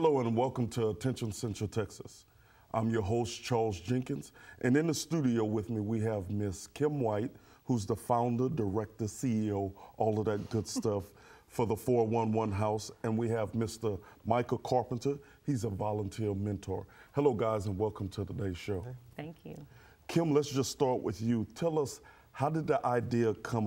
Hello and welcome to Attention Central Texas. I'm your host, Charles Jenkins, and in the studio with me we have Miss Kim White, who's the founder, director, CEO, all of that good stuff for the 411 House, and we have Mr. Michael Carpenter. He's a volunteer mentor. Hello, guys, and welcome to today's show. Thank you. Kim, let's just start with you. Tell us how did the idea come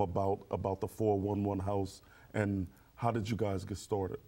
about about the 411 House, and how did you guys get started?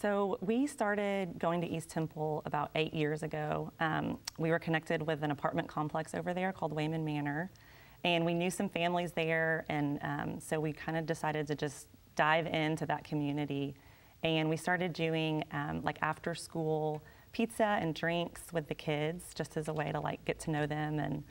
So we started going to East Temple about eight years ago. Um, we were connected with an apartment complex over there called Wayman Manor, and we knew some families there, and um, so we kind of decided to just dive into that community, and we started doing um, like after school pizza and drinks with the kids, just as a way to like get to know them and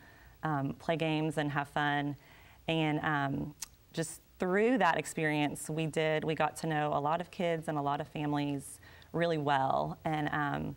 um, play games and have fun, and um, just through that experience, we did, we got to know a lot of kids and a lot of families really well. And um,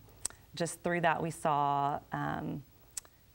just through that, we saw um,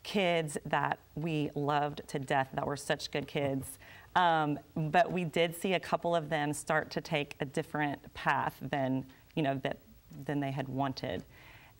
kids that we loved to death, that were such good kids. Um, but we did see a couple of them start to take a different path than, you know, that, than they had wanted.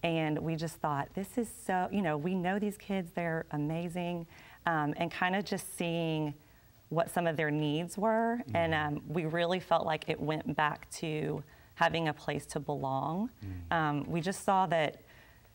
And we just thought, this is so, you know, we know these kids, they're amazing. Um, and kind of just seeing, what some of their needs were. Mm. And um, we really felt like it went back to having a place to belong. Mm. Um, we just saw that,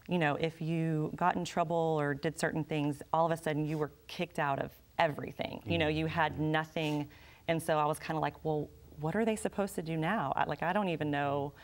you know, if you got in trouble or did certain things, all of a sudden you were kicked out of everything. Mm. You know, you had mm. nothing. And so I was kind of like, well, what are they supposed to do now? I, like, I don't even know.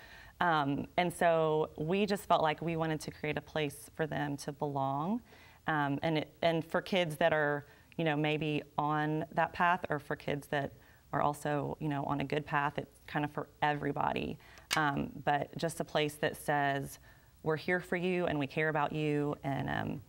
Um, and so we just felt like we wanted to create a place for them to belong. Um, and, it, and for kids that are, you know, maybe on that path or for kids that are also, you know, on a good path. It's kind of for everybody. Um, but just a place that says, we're here for you and we care about you and um,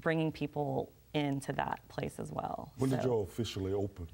bringing people into that place as well. When so, did y'all officially open?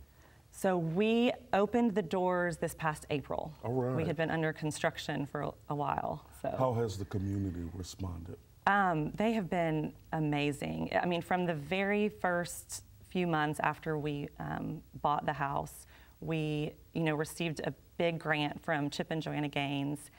So we opened the doors this past April. All right. We had been under construction for a while. So how has the community responded? Um, they have been amazing. I mean, from the very first few months after we um, bought the house, we, you know, received a big grant from Chip and Joanna Gaines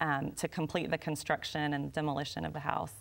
um, to complete the construction and demolition of the house.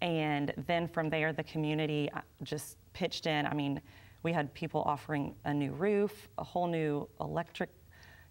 And then from there, the community uh, just pitched in. I mean, we had people offering a new roof, a whole new electric,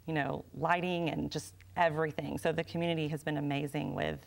you know, lighting, and just everything. So the community has been amazing with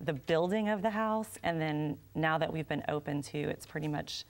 the building of the house. And then now that we've been open to, it's pretty much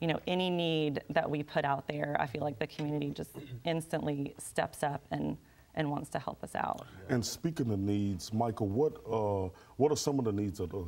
you know, any need that we put out there, I feel like the community just instantly steps up and, and wants to help us out. And speaking of needs, Michael, what, uh, what are some of the needs of the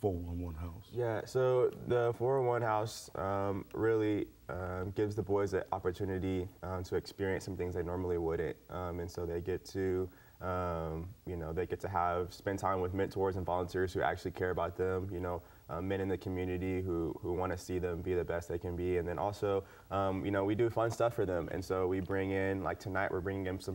411 house? Yeah, so the 411 house um, really um, gives the boys the opportunity um, to experience some things they normally wouldn't. Um, and so they get to um, you know, they get to have spend time with mentors and volunteers who actually care about them. You know, um, men in the community who, who want to see them be the best they can be. And then also, um, you know, we do fun stuff for them. And so we bring in, like tonight, we're bringing in some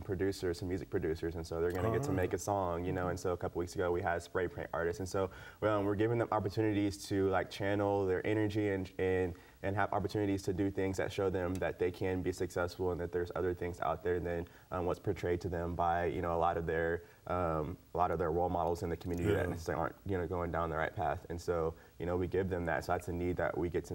producers, some music producers. And so they're going to get to make a song, you know. And so a couple weeks ago, we had spray paint artists. And so um, we're giving them opportunities to like channel their energy and, and and have opportunities to do things that show them that they can be successful and that there's other things out there than um, what's portrayed to them by you know a lot of their um, a lot of their role models in the community yeah. that necessarily aren't you know going down the right path. And so you know we give them that. So that's a need that we get to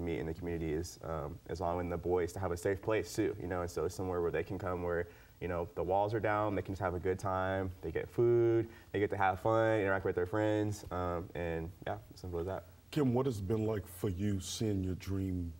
meet in the community is um, is allowing the boys to have a safe place too you know? And so somewhere where they can come where you know the walls are down they can just have a good time they get food they get to have fun interact with their friends um, and yeah simple as that Kim, what has been like for you seeing your dream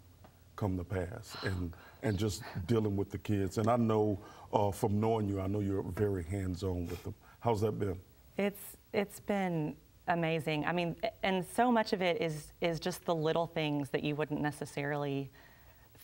come to pass and and just dealing with the kids? And I know uh, from knowing you, I know you're very hands-on with them. How's that been? It's it's been amazing. I mean, and so much of it is is just the little things that you wouldn't necessarily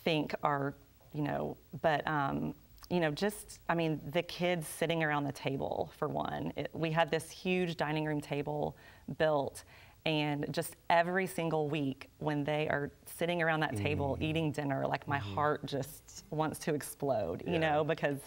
think are, you know, but um, you know, just I mean, the kids sitting around the table for one. It, we had this huge dining room table built, and just every single week when they are sitting around that table mm. eating dinner, like my mm-hmm. heart just wants to explode, yeah. you know, because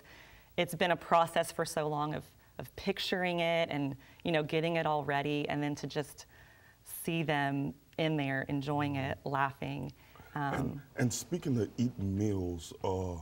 it's been a process for so long of, of picturing it and, you know, getting it all ready and then to just see them in there enjoying mm-hmm. it, laughing. Um, and, and, speaking of eating meals, uh,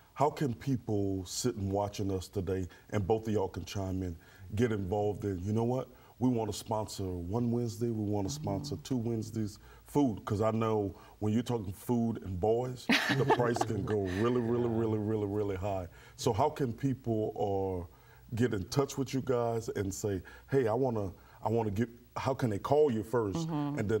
how can people sitting watching us today, and both of y'all can chime in, get involved in, you know what? We want to sponsor one Wednesday, we want to sponsor two Wednesdays food because I know when you're talking food and boys, the price can go really, really, really, really, really high. So how can people uh, get in touch with you guys and say, hey, I want to, I want to get, how can they call you 1st and then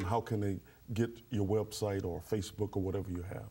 how can they get your website or Facebook or whatever you have?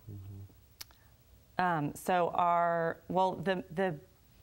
Um, so our well, the the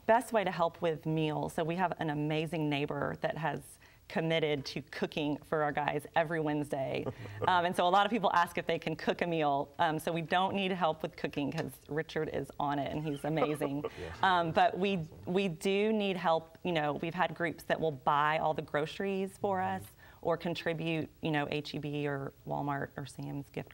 best way to help with meals. So we have an amazing neighbor that has committed to cooking for our guys every Wednesday, um, and so a lot of people ask if they can cook a meal. Um, so we don't need help with cooking because Richard is on it and he's amazing. um, but we we do need help. You know, we've had groups that will buy all the groceries for us or contribute. You know, HEB or Walmart or Sam's gift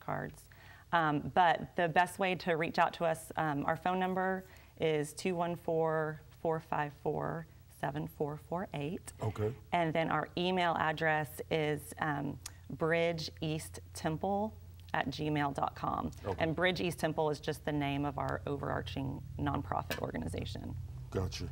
cards. Um, but the best way to reach out to us, um, our phone number is 214 454 7448. Okay. And then our email address is um, bridgeeasttemple at gmail.com. Okay. And Bridge East Temple is just the name of our overarching nonprofit organization. Gotcha.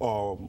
Um,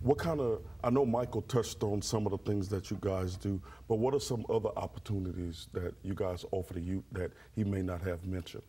what kind of, I know Michael touched on some of the things that you guys do, but what are some other opportunities that you guys offer to youth that he may not have mentioned?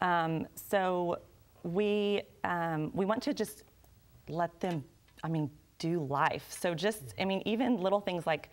Um, so we um, we want to just let them, I mean, do life. So just, I mean, even little things like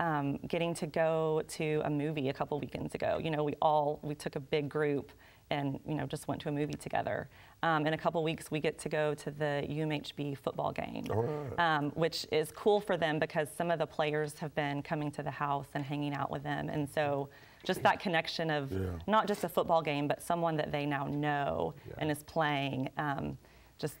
um, getting to go to a movie a couple weekends ago. You know, we all we took a big group and you know just went to a movie together. Um, in a couple weeks, we get to go to the UMHB football game, right. um, which is cool for them because some of the players have been coming to the house and hanging out with them, and so just that connection of Yeah. not just a football game, but someone that they now know and is playing, um, just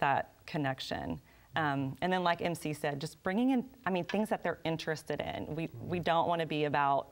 that connection. Um, and then, like MC said, just bringing in, I mean, things that they're interested in. We, we don't want to be about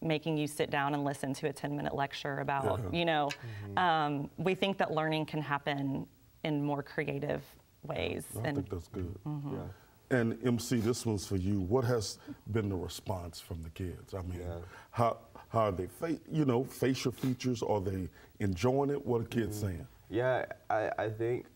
making you sit down and listen to a 10 minute lecture about, Yeah. you know, um, we think that learning can happen in more creative ways. I and think that's good. Mm-hmm. Yeah. And MC, this one's for you. What has been the response from the kids? I mean, Yeah. how how are they, fa- you know, facial features? Are they enjoying it? What are kids Mm-hmm. saying? Yeah, I, I think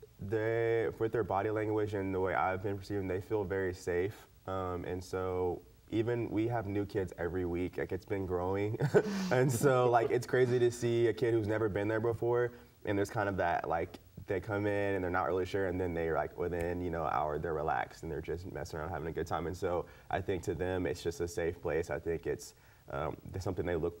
they, with their body language and the way I've been perceiving, they feel very safe. Um, and so even we have new kids every week. Like it's been growing, and so like it's crazy to see a kid who's never been there before, and there's kind of that like they come in and they're not really sure, and then they're like within you know an hour they're relaxed and they're just messing around having a good time. And so I think to them it's just a safe place. I think it's um, there's something they look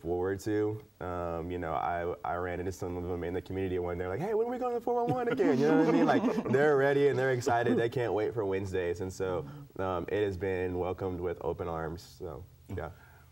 forward to. Um, you know, I, I ran into some of them in the community when they're like, hey, when are we going to 411 again? You know what I mean? Like, they're ready and they're excited. They can't wait for Wednesdays. And so um, it has been welcomed with open arms. So, yeah.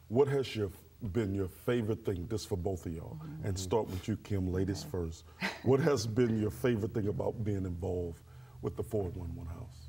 What has your been your favorite thing? This for both of y'all, and start with you, Kim. Ladies first. What has been your favorite thing about being involved with the 411 House?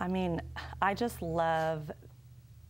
I mean, I just love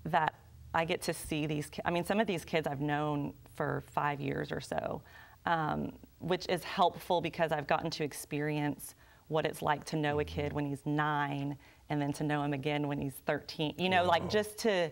that I get to see these. I mean, some of these kids I've known for five years or so, um, which is helpful because I've gotten to experience what it's like to know a kid when he's nine and then to know him again when he's 13. You know, like just to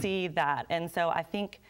see that. And so I think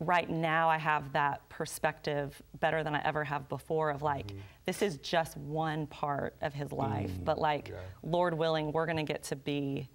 right now I have that perspective better than I ever have before of like, this is just one part of his life, but like, Yeah. Lord willing, we're going to get to be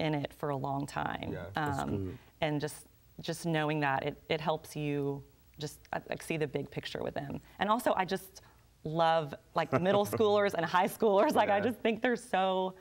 in it for a long time. Yeah, that's good. And just just knowing that it, it helps you just uh, like see the big picture with them. And also, I just love like middle schoolers and high schoolers. Like I just think they're so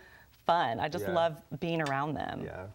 fun. I just Yeah. love being around them. Yeah.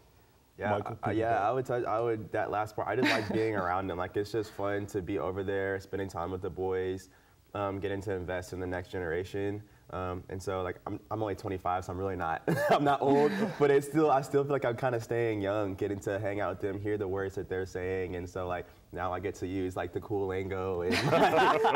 Yeah, Michael, I- yeah, I would touch, I would that last part. I just like being around them. Like it's just fun to be over there, spending time with the boys, um, getting to invest in the next generation. Um, and so like I'm, I'm only 25, so I'm really not I'm not old, but it's still I still feel like I'm kind of staying young, getting to hang out with them, hear the words that they're saying, and so like now I get to use like the cool lingo and,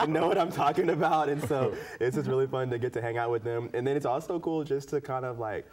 and know what I'm talking about, and so it's just really fun to get to hang out with them. And then it's also cool just to kind of like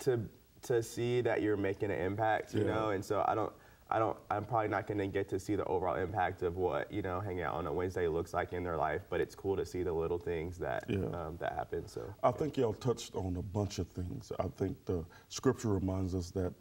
to to see that you're making an impact, you Yeah. know. And so I don't, I don't, I'm probably not going to get to see the overall impact of what you know hanging out on a Wednesday looks like in their life. But it's cool to see the little things that Yeah. um, that happen. So I think y'all touched on a bunch of things. I think the scripture reminds us that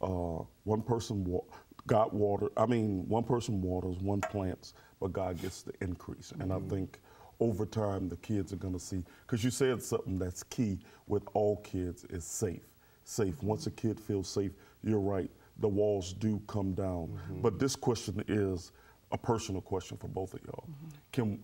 uh, one person wa- got water. I mean, one person waters, one plants, but God gets the increase. And I think over time the kids are going to see. Because you said something that's key with all kids is safe. safe. Once a kid feels safe, you're right, the walls do come down. Mm-hmm. But this question is a personal question for both of y'all. Mm-hmm. Kim,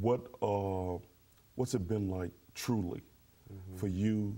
what uh, what's it been like truly mm-hmm. for you,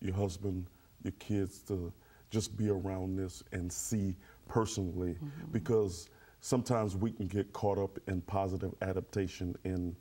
your husband, your kids to just be around this and see personally? Because sometimes we can get caught up in positive adaptation in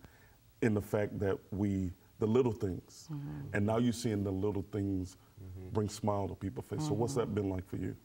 in the fact that we the little things, and now you're seeing the little things bring smile to people's face. So what's that been like for you?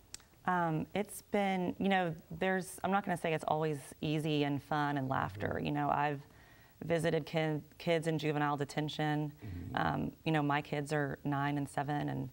Um, it's been, you know, there's, I'm not going to say it's always easy and fun and laughter. You know, I've visited kid, kids in juvenile detention. Um, you know, my kids are nine and seven, and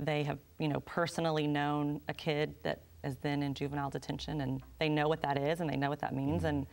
they have, you know, personally known a kid that is then in juvenile detention, and they know what that is and they know what that means. And,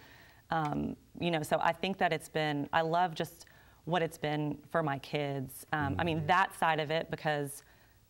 um, you know, so I think that it's been, I love just what it's been for my kids. Um, I mean, that side of it, because,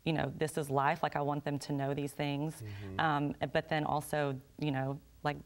you know, this is life. Like, I want them to know these things. Um, but then also, you know, like,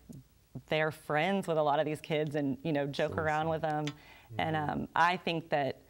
they're friends with a lot of these kids and, you know, joke around with them. And um, I think that,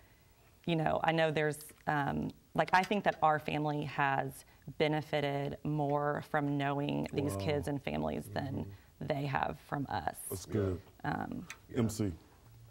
you know, I know there's, um, like, I think that our family has benefited more from knowing these kids and families than they have from us. That's good. Um, MC.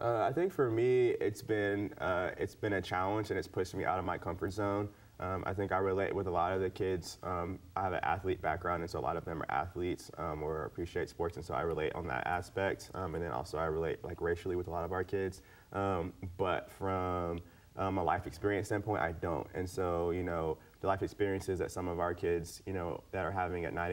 Uh, I think for me, it's been uh, it's been a challenge and it's pushed me out of my comfort zone. Um, I think I relate with a lot of the kids. Um, I have an athlete background, and so a lot of them are athletes um, or appreciate sports, and so I relate on that aspect. Um, and then also I relate like racially with a lot of our kids. Um, but from um, a life experience standpoint, I don't. And so you know, the life experiences that some of our kids, you know, that are having at nine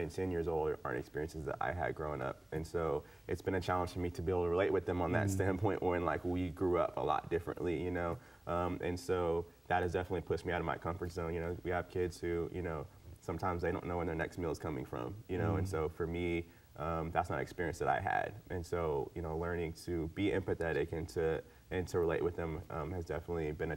and ten years old aren't experiences that I had growing up. And so it's been a challenge for me to be able to relate with them on that standpoint when like we grew up a lot differently, you know. Um, and so that has definitely pushed me out of my comfort zone. You know, we have kids who, you know, sometimes they don't know when their next meal is coming from, you know. And so for me, um, that's not an experience that I had. And so, you know, learning to be empathetic and to and to relate with them um, has definitely been a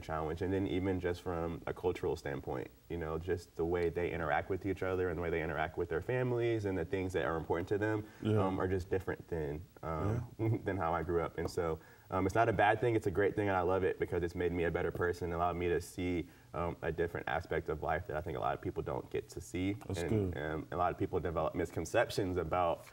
challenge. And then even just from a cultural standpoint, you know, just the way they interact with each other and the way they interact with their families and the things that are important to them Yeah. um, are just different than um, than how I grew up. And so um, it's not a bad thing. It's a great thing, and I love it because it's made me a better person, allowed me to see um, a different aspect of life that I think a lot of people don't get to see. That's and good. Um, a lot of people develop misconceptions about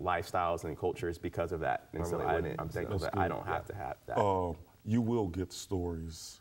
lifestyles and cultures because of that. And so I, wouldn't, I'm thankful That's that I don't have to have that. Uh, you will get stories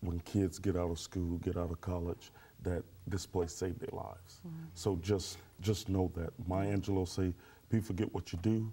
when kids get out of school, get out of college, that this place saved their lives. So just just know that. Maya Angelou say, people forget what you do,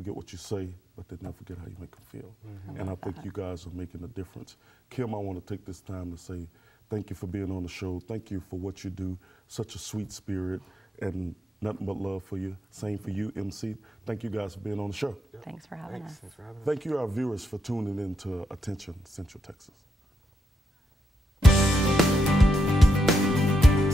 forget what you say, but they never forget how you make them feel. Mm-hmm. And I think you guys are making a difference. Kim, I want to take this time to say thank you for being on the show. Thank you for what you do. Such a sweet spirit and nothing but love for you. Same for you, MC. Thank you guys for being on the show. Thanks for having Thanks. us. Thanks for having me. Thank you, our viewers, for tuning in to Attention Central Texas.